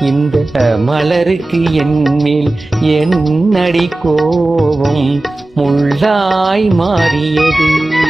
இந்த மலருக்கு என் மேல் என்னடி கோபம்? முள்ளாய் மாறியது.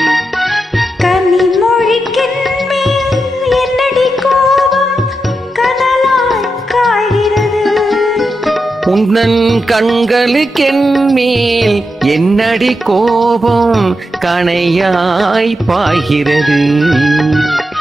உந்தன் கண்களுக்கென் மேல் என்னடி கோபம்? கணையாய் பாய்கிறது.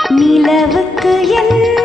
நிலவுக்கு என்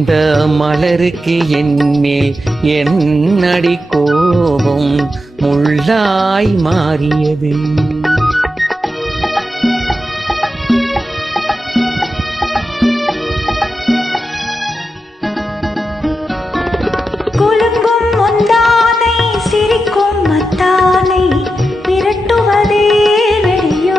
இந்த மலருக்கு என் என்னடி கோபம்? முள்ளாய் மாறியது.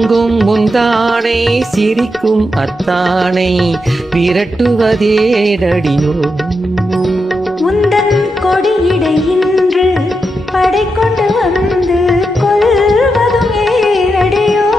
குலுங்கும் முந்தானை சிரிக்கும் அத்தானை விரட்டுவதேடடியோ உந்தன் கொடியிடை இன்று படை கொண்டு வந்து கொல்வதும் ஏனடியோ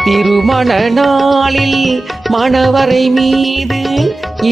திருமண நாளில் மணவரை மீது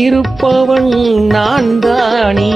இருப்பவன் நான் தானே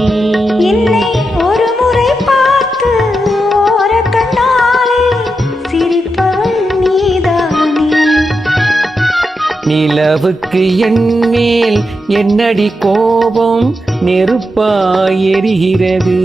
நிலவுக்கு என்மேல் என்னடி கோபம் நெருப்பாய் எரிகிறது?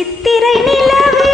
சித்திரை நிலவே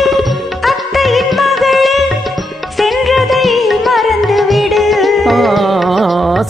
அத்தையின் மகளே சென்றதை மறந்துவிடு.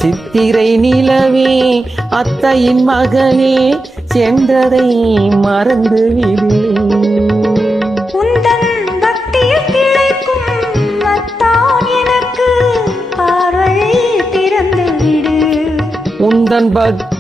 சித்திரை நிலவே அத்தையின் மகனே சென்றதை மறந்துவிடு. உந்தன் பக்தியில் திளைக்கும் எனக்கு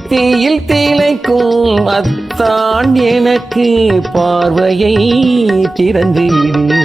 பக்தியில் திளைக்கும் அத்தான் எனக்கு பார்வையை திறந்துவிடு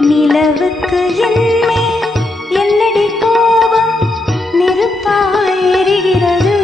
நிலவுக்கு என்மேல் என்னடி கோபம்? நெருப்பாய் எரிகிறது.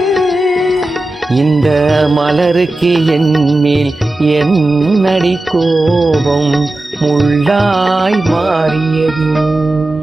இந்த மலருக்கு என் மேல் என்னடி கோபம்? முள்ளாய் மாறியது.